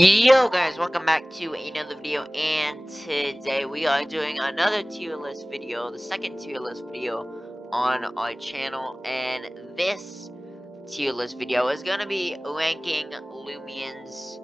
Yo guys, welcome back to another video and today we are doing another tier list video, the second tier list video on our channel and this tier list video is going to be ranking Loomians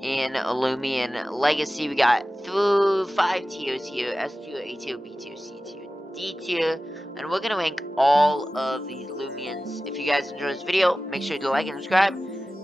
in Loomian Legacy. We got through five tiers here, S tier, A tier, B tier, C tier, D tier, and we're going to rank all of these Loomians. If you guys enjoyed this video, make sure to like and subscribe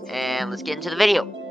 and let's get into the video.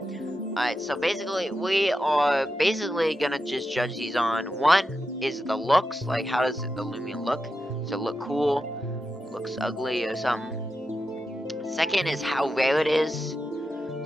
Alright, so basically, we are basically gonna just judge these on, one is the looks, like how does the Loomian look? Does it look cool? Looks ugly or something? Second is how rare it is.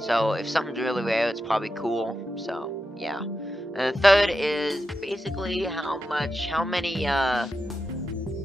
So, if something's really rare, it's probably cool. So, yeah. And the third is basically how much, how many, uh,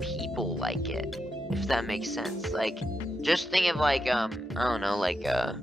people like it. If that makes sense. Like, just think of like, um, I don't know, like, uh,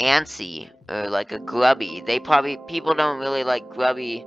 antsy or like a grubby. They probably people don't really like grubby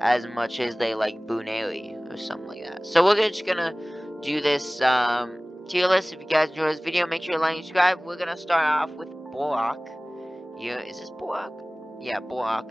as much as they like Buneri or something like that. So we're just gonna do this um, tier list. If you guys enjoy this video, make sure to like and subscribe. We're gonna start off with Borak. is this Borak? Yeah, Borak.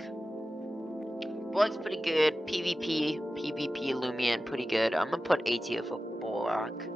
Borak's pretty good. PvP, PvP Loomian, pretty good. I'm gonna put A tier for Borak.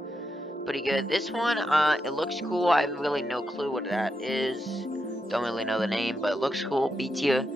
Pretty good. This one, uh, it looks cool. I have really no clue what that is. Don't really know the name, but it looks cool. B tier.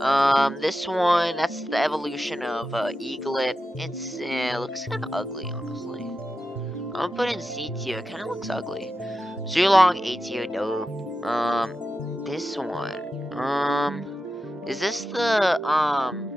Um, this one, that's the evolution of uh, Eaglit. It's, eh, it looks kind of ugly, honestly. I'm gonna put in C tier. Kind of looks ugly. Zulong, A tier, though. Um, this one. Um, is this the, um,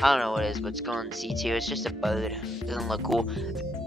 I don't know what it is, but it's going C tier. It's just a bird. Doesn't look cool.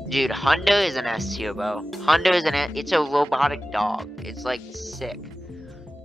Dude, Hundo is an S tier, bro. Hundo is an S it's a robotic dog. It's like sick.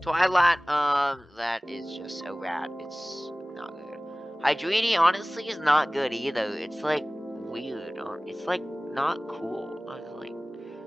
Twilat, um, that is just a rat. It's not good. Hydrini, honestly, is not good either. It's like weird. It's like not cool. Like,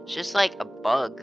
it's just like a bug.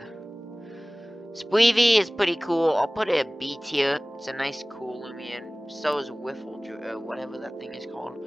Squeevy is pretty cool. I'll put it at B tier. It's a nice cool Loomian. So is Wiffle, uh, whatever that thing is called.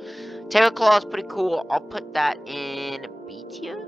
Terraclaw is pretty cool. I'll put that in B tier.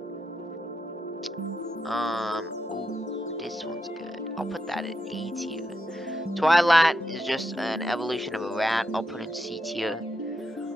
Um, ooh, this one's good. I'll put that in A tier. Twilat is just an evolution of a rat. I'll put in C tier.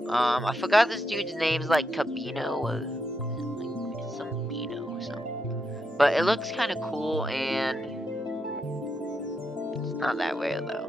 Um, I forgot this dude's name's like Cabino or like some Bino or something. But it looks kind of cool and it's not that rare though.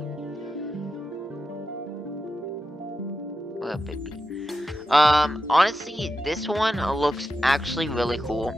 What up, baby? Um, honestly, this one looks actually really cool.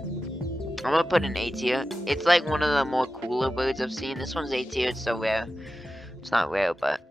I'm gonna put an A tier. It's like one of the more cooler birds I've seen. This one's A tier, it's so rare. It's not rare, but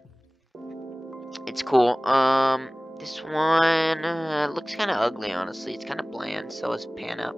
it's cool. Um, this one uh, looks kind of ugly, honestly. It's kind of bland. So is Pan Up,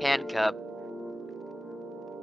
Pan Cup.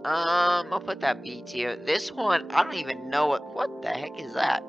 Um, I'll put that B tier. This one, I don't even know what. What the heck is that?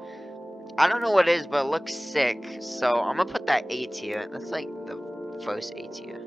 I don't know what it is, but it looks sick. So I'm gonna put that A tier. That's like the first A tier.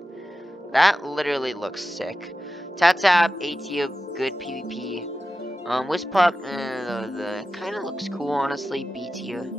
That literally looks sick. Tatab, A tier, good PvP. Um, Whispup, uh, the kind of looks cool, honestly. B tier.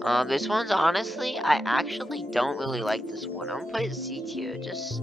Uh, this one's honestly, I actually don't really like this one. I'm gonna put it C tier. Just,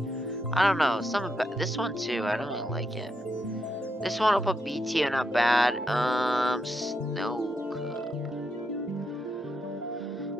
I don't know. Some about this one too. I don't really like it. This one I'll put B tier, not bad. Um, Snow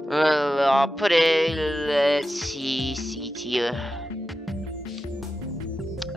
Well, I'll put it. Let's see, C tier.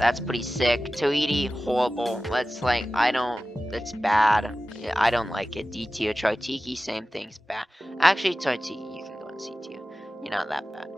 That's pretty sick. Toiti, horrible. Let's like, I don't, that's bad. I don't like it. D tier. Chartiki, same thing's bad. Actually, Chartiki, you can go in C tier. You're not that bad.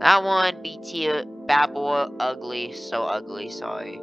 That one, B tier. Babor, ugly. So ugly, sorry.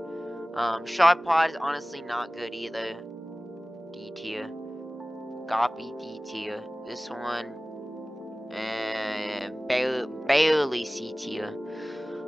Um, Sharpod is honestly not good either. D tier. Goppy, D tier. This one, and barely, barely C tier.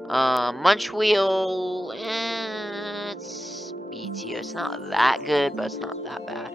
Uh, Munchwheel, eh, it's B tier. It's not that good, but it's not that bad.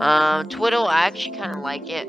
Um, Twiddle, I actually kind of like it.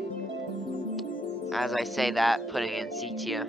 As I say that, putting in C tier.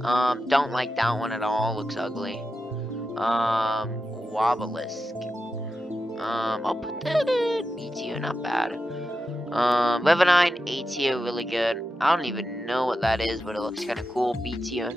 Um, don't like that one at all. Looks ugly. Um, Wobblisk. Um, I'll put that in B tier. Not bad. Um, Levenine, A tier, really good. I don't even know what that is, but it looks kind of cool. B tier.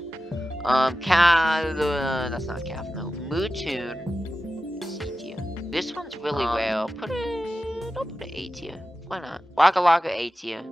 Um, Calf, uh, that's not Calf, no. Mewtwo, C tier. This one's really um, rare. I'll put it I'll put it A tier. Why not? Waka Waka A tier.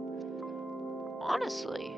Honestly.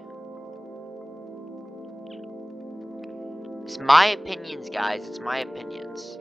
It's my opinions, guys. It's my opinions.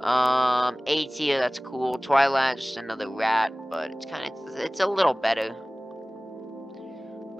Um, A tier, that's cool. Twilat, just another rat, but it's kind of, it's a little better.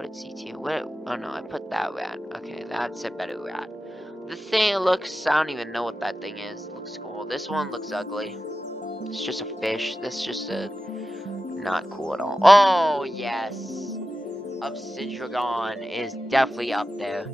But it's C tier. Where, oh no, I put that rat. Okay, that's a better rat. The thing looks, I don't even know what that thing is. Looks cool. This one looks ugly. It's just a fish. That's just a, not cool at all. Oh, yes. Obsidrugon is definitely up there.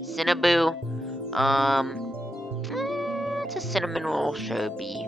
Cinnaboo, um, eh, it's a cinnamon roll, sure, B.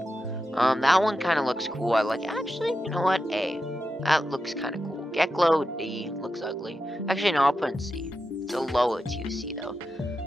Um, that one kind of looks cool. I like, actually, you know what, A. That looks kind of cool. Geklo, D, looks ugly. Actually, no, I'll put in C. It's a lower tier C, though.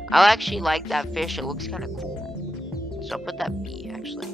I actually like that fish. It looks kind of cool. So I'll put that B, actually.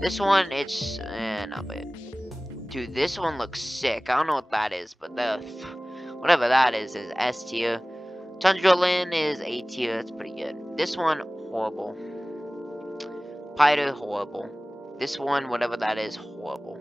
This one, it's, eh, not bad. Dude, this one looks sick. I don't know what that is, but the, whatever that is, is S tier. Tundralin is A tier. That's pretty good. This one, horrible. Piter, horrible. This one, whatever that is, horrible.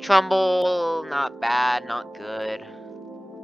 Trumbull, not bad, not good.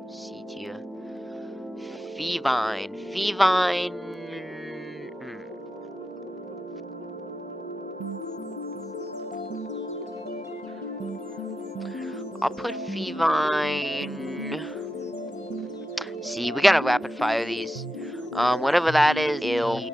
C tier. Fevine. Fevine. Hmm. I'll put Fevine. See, we gotta rapid fire these. Um, whatever that is, ill.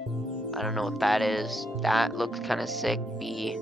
I don't know what that is. That looks kind of sick. B.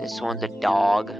This one's a dog.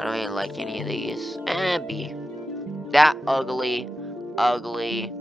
I don't even like any of these. Eh, B. That ugly, ugly.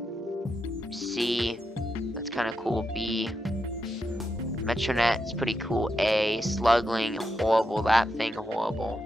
C. That's kind of cool. B. Metronette pretty cool. A. Slugling, horrible. That thing, horrible.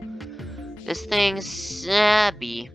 This thing's uh, B.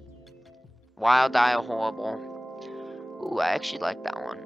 Wild Eye, horrible. Ooh, I actually like that one.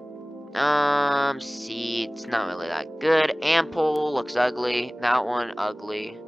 Um, C, it's not really that good. Ample looks ugly. That one, ugly.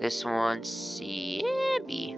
This one, C, eh, B.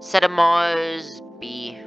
Set of Mars, B.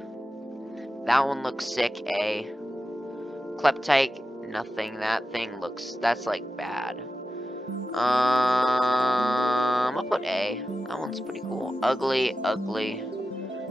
That one looks sick, A. Kleptyke, nothing. That thing looks, that's like bad. Um, I'll put A. That one's pretty cool. Ugly, ugly.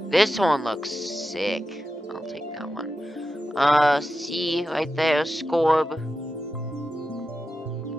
This one looks sick. I'll take that one. Uh, C right there, Scorb.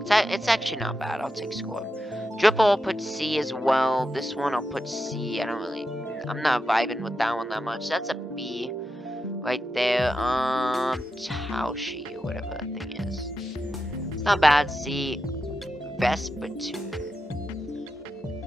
It's, it's actually not bad. I'll take score. Dripple, I'll put C as well. This one, I'll put C. I don't really, I'm not vibing with that one that much. That's a B right there. Um, Taoshi, or whatever that thing is. It's not bad. C. Vespertune.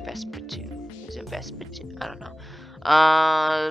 Vespertune. Is it Vespertune? I don't know. Uh,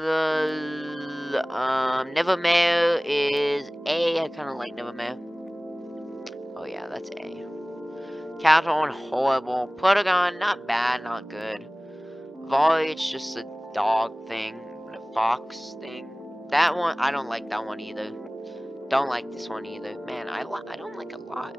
um, Nevermare is A. I kind of like Nevermare. Oh yeah, that's A. Calton, horrible. Protagon, not bad, not good. Volley, it's just a dog thing. A fox thing. That one, I don't like that one either. Don't like this one either. Man, I, I don't like a lot.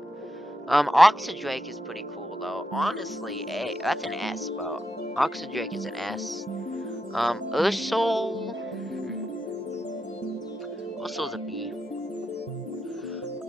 Um, Oxidrake is pretty cool, though. Honestly, A. That's an S, bro. Oxidrake is an S. Um, Ursoul. Ursoul's a B.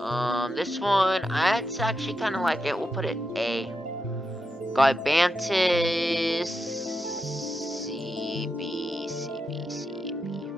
Um, this one, I actually kind of like it. We'll put it A. Garbantis. C, B, C, B, C, B.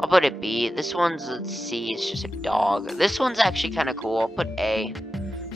I'll put it B. This one's a C. It's just a dog. This one's actually kind of cool. I'll put A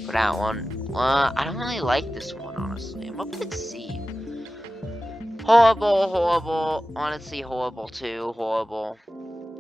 for that one. Uh, I don't really like this one, honestly. I'm gonna put C. Horrible, horrible. Honestly, horrible too. Horrible.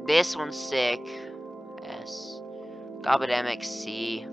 This one's sick. S. Gobademic, C.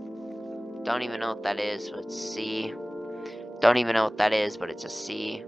Don't even know what that is, but it's C. Don't even know what that is, but it's a C.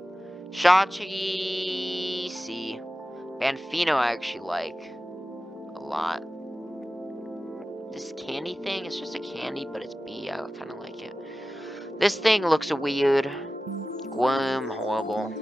Shachi, C. Banfino I actually like a lot. This candy thing, it's just a candy, but it's B. I kind of like it. This thing looks weird. Gloom, horrible.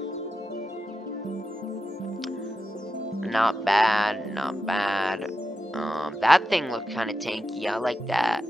Not bad, not bad. Um, that thing looked kind of tanky. I like that.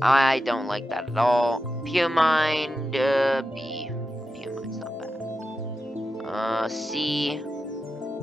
I don't like that at all. Pyramind, uh, B. Pyramind's not bad. Uh, C.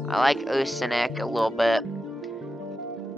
I like Ursanek a little bit.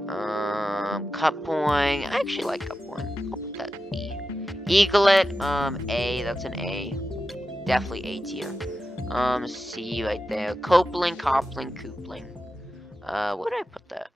Um, Cut Point. I actually like Cut Point. I'll put that B. Eaglit, um, A. That's an A. Definitely A tier. Um, C right there. Copeland, Copland, Coupling. Uh, where did I put that?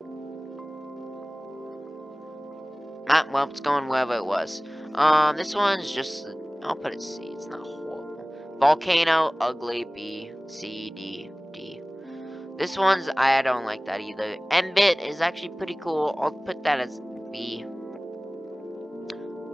Ah, well, it's going wherever it was. Um, this one's just, I'll put it C. It's not horrible. Volcano, ugly, B, C, D, D. This one's, I don't like that either. Embit is actually pretty cool. I'll put that as B.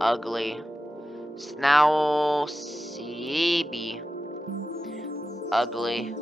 Ugly. Snowl, C, B. Ugly.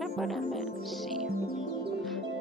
I put Embit? C.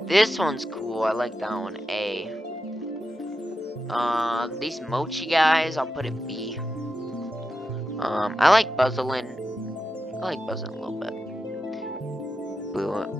This one's cool. I like that one. A. Um, these mochi guys, I'll put it B. Um, I like Buzzlin. I like Buzzlin a little bit.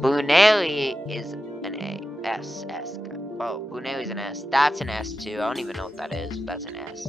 Bunelli is an A. S. S. Oh, Bunelli's an S. That's an S too. I don't even know what that is. but That's an S.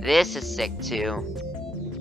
This is sick too.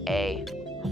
A.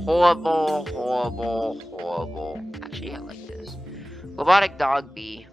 Horrible, horrible, horrible. Actually, I like this. Robotic dog B.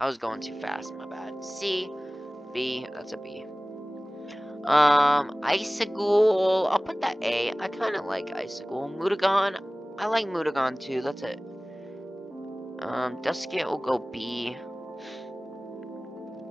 I was going too fast, my bad. C. B. That's a B. Um, Icicle, I'll put that A. I kind of like Icicle. Mutagon, I like Mutagon too. That's it. Um, Dusky will go B.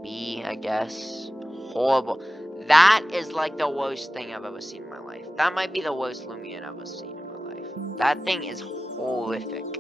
B, I guess. Horrible. That is like the worst thing I've ever seen in my life. That might be the worst Loomian I've ever seen in my life. That thing is horrific.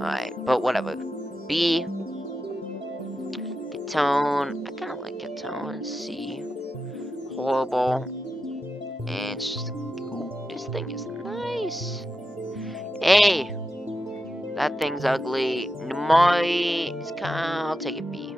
Alright, but whatever. B. Gatone. I kind of like Gatone. C horrible. And it's just, ooh, this thing is nice. A. That thing's ugly. Namari is kind of, I'll take it B.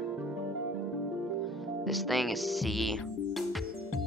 This thing is C.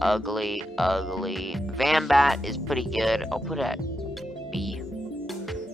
Ugly, ugly. Vambat is pretty good. I'll put it at B.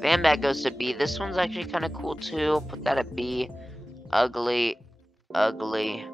Vambat goes to B. This one's actually kind of cool too. Put that at B. Ugly, ugly.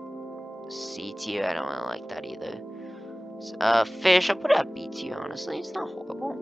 C tier. I don't really like that either. Uh, fish, I'll put it at B tier, honestly. It's not horrible.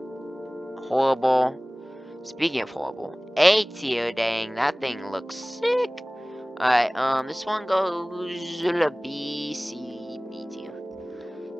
Horrible. Speaking of horrible, A tier, dang, that thing looks sick. Alright, um, this one goes to B, C, B tier.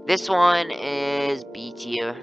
This one is B tier.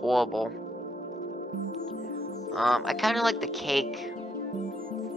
Horrible. Um, I kind of like the cake.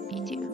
B tier.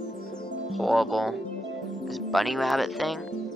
Horrible. This bunny rabbit thing.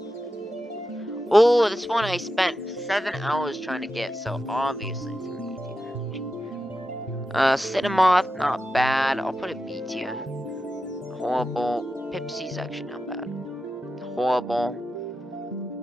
Oh, this one I spent seven hours trying to get, so obviously it's gonna be tier. Uh, Cinnamoth, not bad. I'll put it B tier. Horrible. Pipsy's actually not bad. Horrible.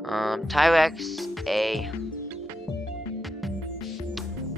Um, Tyrex, A.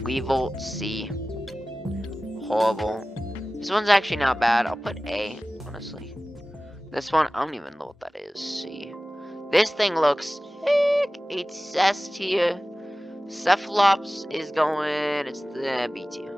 Weevil, C. Horrible. This one's actually not bad. I'll put A, honestly. This one, I don't even know what that is. C. This thing looks it's S tier. Cephalops is going, it's the B tier.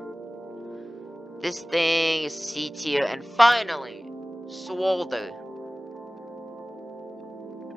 This thing is C tier. And finally, Swolder.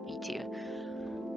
B tier.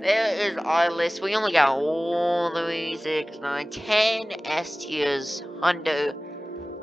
There is our list. We only got 1, 3, 6, 9, 10 S tiers under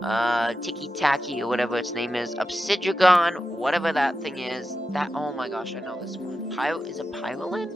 uh, Tiki Taki or whatever its name is. Obsidian, whatever that thing is. That, oh my gosh, I know this one. Pyro, is it Pyrolin?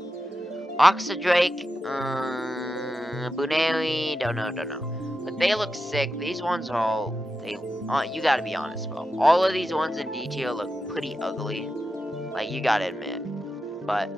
Oxidrake, uh, Buneri, don't know, don't know. But they look sick. These ones all, they, uh, you gotta be honest, bro. All of these ones in detail look pretty ugly. Like, you gotta admit. But,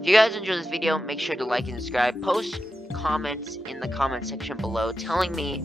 if you guys enjoyed this video, make sure to like and subscribe. Post comments in the comment section below telling me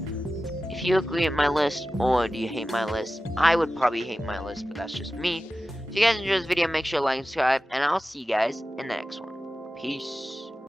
if you agree with my list or do you hate my list. I would probably hate my list, but that's just me. If you guys enjoyed this video, make sure to like and subscribe, and I'll see you guys in the next one. Peace.